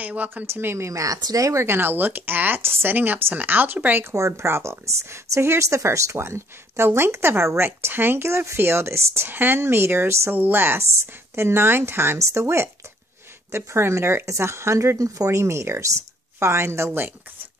Hi, welcome to Moo Moo Math. Today we're going to look at setting up some algebraic word problems. So here's the first one. The length of a rectangular field is 10 meters less than 9 times the width. The perimeter is 140 meters. Find the length.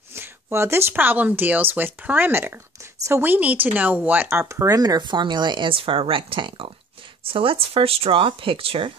Well, this problem deals with perimeter. So we need to know what our perimeter formula is for a rectangle. So let's first draw a picture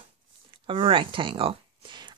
of a rectangle.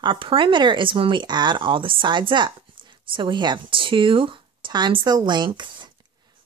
Our perimeter is when we add all the sides up. So we have 2 times the length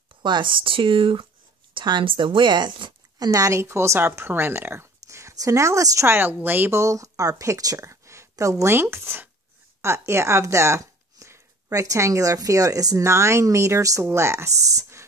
plus 2 times the width, and that equals our perimeter. So now let's try to label our picture. The length uh, of the rectangular field is 9 meters less.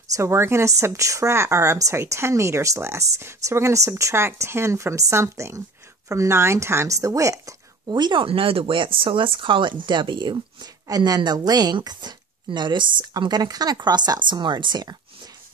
So we're going to subtract, or I'm sorry, 10 meters less. So we're going to subtract 10 from something, from 9 times the width. We don't know the width, so let's call it W. And then the length, notice I'm going to kind of cross out some words here.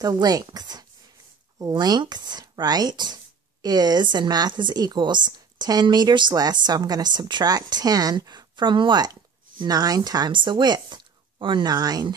The length. Length, right, is, and math is equals, 10 meters less, so I'm going to subtract 10 from what? 9 times the width, or 9W.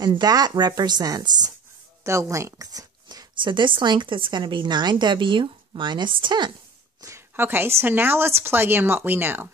And that represents the length. So this length is going to be 9W minus 10. Okay, so now let's plug in what we know.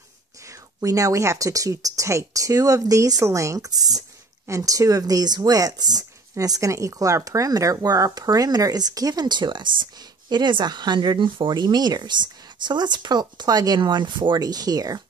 We know we have to, take two of these lengths and two of these widths, and it's going to equal our perimeter, where our perimeter is given to us. It is 140 meters. So let's plug in 140 here.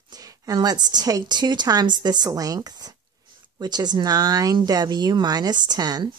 And let's take 2 times this length, which is 9w minus 10,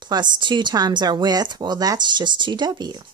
plus 2 times our width. Well, that's just 2w.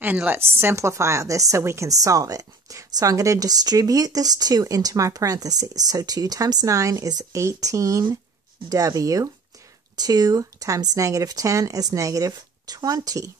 And let's simplify this so we can solve it. So I'm going to distribute this 2 into my parentheses. So 2 times 9 is 18w. 2 times negative 10 is negative 20.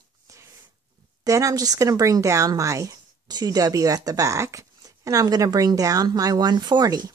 Then I'm just going to bring down my 2w at the back. And I'm going to bring down my 140.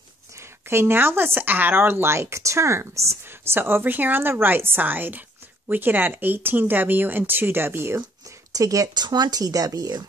Okay, now let's add our like terms. So over here on the right side, we can add 18w and 2w to get 20W.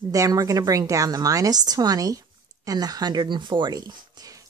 Then we're going to bring down the minus 20 and the 140.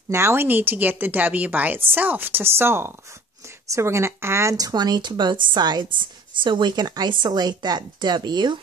Now we need to get the W by itself to solve. So we're going to add 20 to both sides so we can isolate that W.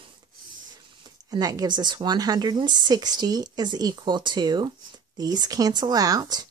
And that gives us 160 is equal to, these cancel out,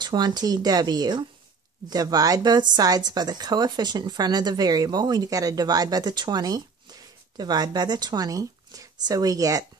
20W. Divide both sides by the coefficient in front of the variable. We got to divide by the 20. Divide by the 20. So we get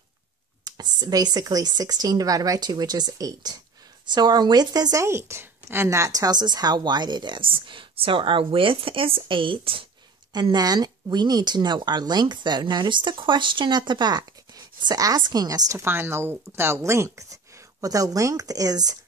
basically 16 divided by 2, which is 8. So our width is 8, and that tells us how wide it is. So our width is 8, and then we need to know our length, though. Notice the question at the back. It's asking us to find the, the length. Well, the length is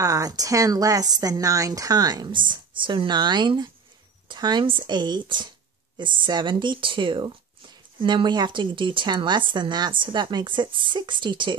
uh, 10 less than 9 times. So 9 times 8 is 72. And then we have to do 10 less than that, so that makes it 62.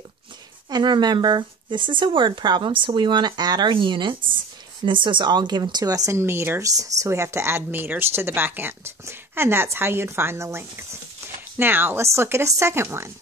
And remember, this is a word problem, so we want to add our units. And this was all given to us in meters, so we have to add meters to the back end. And that's how you'd find the length. Now, let's look at a second one.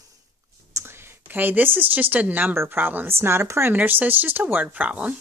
Okay, this is just a number problem. It's not a perimeter, so it's just a word problem.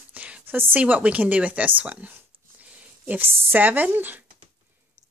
So let's see what we can do with this one. If 7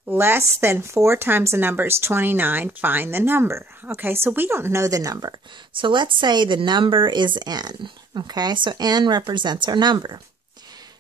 less than 4 times the number is 29, find the number. Okay, so we don't know the number. So let's say the number is n. Okay, so n represents our number.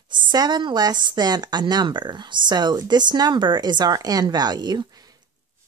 7 less than a number. So this number is our n value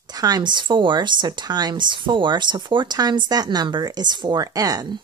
times 4, so times 4. So 4 times that number is 4n.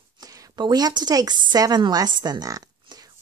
But we have to take 7 less than that.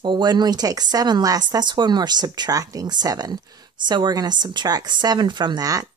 Well, when we take 7 less, that's when we're subtracting 7. So we're going to subtract 7 from that.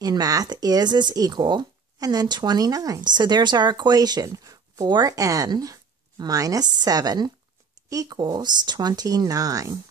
In math, is is equal, and then 29. So there's our equation. 4n minus 7 equals 29.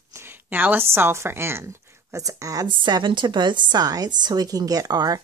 Now let's solve for n. Let's add 7 to both sides so we can get our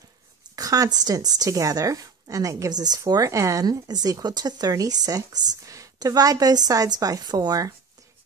constants together. And that gives us 4n is equal to 36. Divide both sides by 4,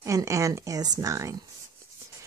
and n is 9.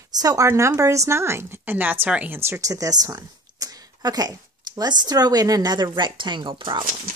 So our number is 9, and that's our answer to this one. Okay, let's throw in another rectangle problem.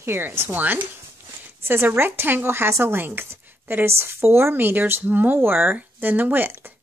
Here is one. It says a rectangle has a length that is 4 meters more than the width.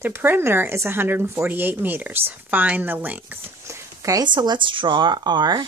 The perimeter is 148 meters. Find the length. Okay, so let's draw our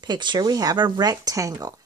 picture. We have a rectangle.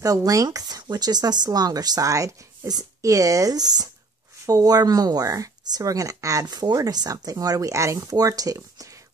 The length, which is this longer side, is, is 4 more. So we're going to add 4 to something. What are we adding 4 to?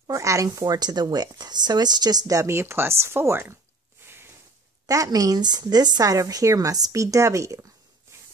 We're adding 4 to the width. So it's just W plus 4. That means this side over here must be W.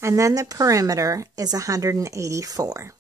And then the perimeter is 184.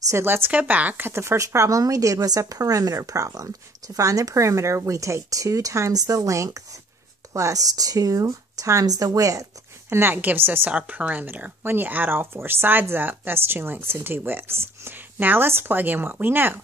So let's go back. The first problem we did was a perimeter problem. To find the perimeter, we take 2 times the length plus 2 times the width, and that gives us our perimeter. When you add all four sides up, that's 2 lengths and 2 widths. Now let's plug in what we know.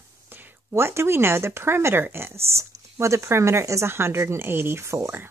What do we know the perimeter is? Well, the perimeter is 184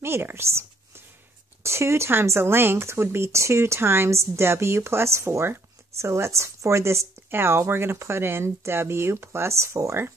meters. 2 times the length would be 2 times W plus 4. So let's, for this L, we're going to put in W plus 4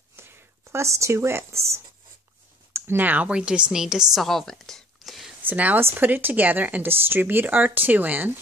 plus 2 widths. Now we just need to solve it. So now let's put it together and distribute our 2 in.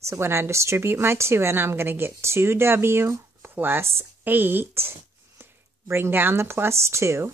So when I distribute my 2 in, I'm going to get 2W plus 8, bring down the plus 2,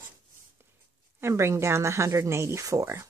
and bring down the 184.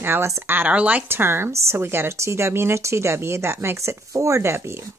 Now let's add our like terms. So we got a 2W and a 2W. That makes it 4W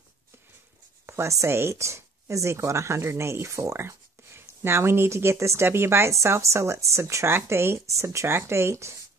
plus 8 is equal to 184. Now we need to get this W by itself, so let's subtract 8, subtract 8.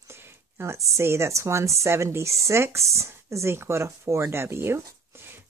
And let's see, that's 176 is equal to 4W.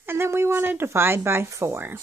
And then we want to divide by 4.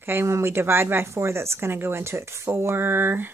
Okay, when we divide by 4, that's going to go into it 4,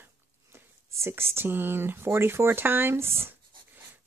16, 44 times.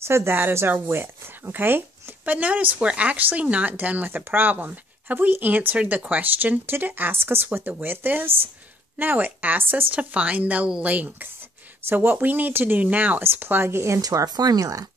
So that is our width, okay? But notice we're actually not done with the problem. Have we answered the question? Did it ask us what the width is? No, it asks us to find the length. So what we need to do now is plug into our formula.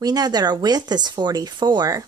We know that our width is 44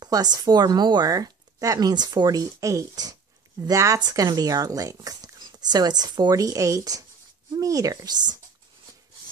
plus 4 more. That means 48. That's going to be our length. So it's 48 meters.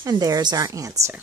And there's our answer.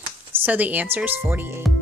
So the answer is 48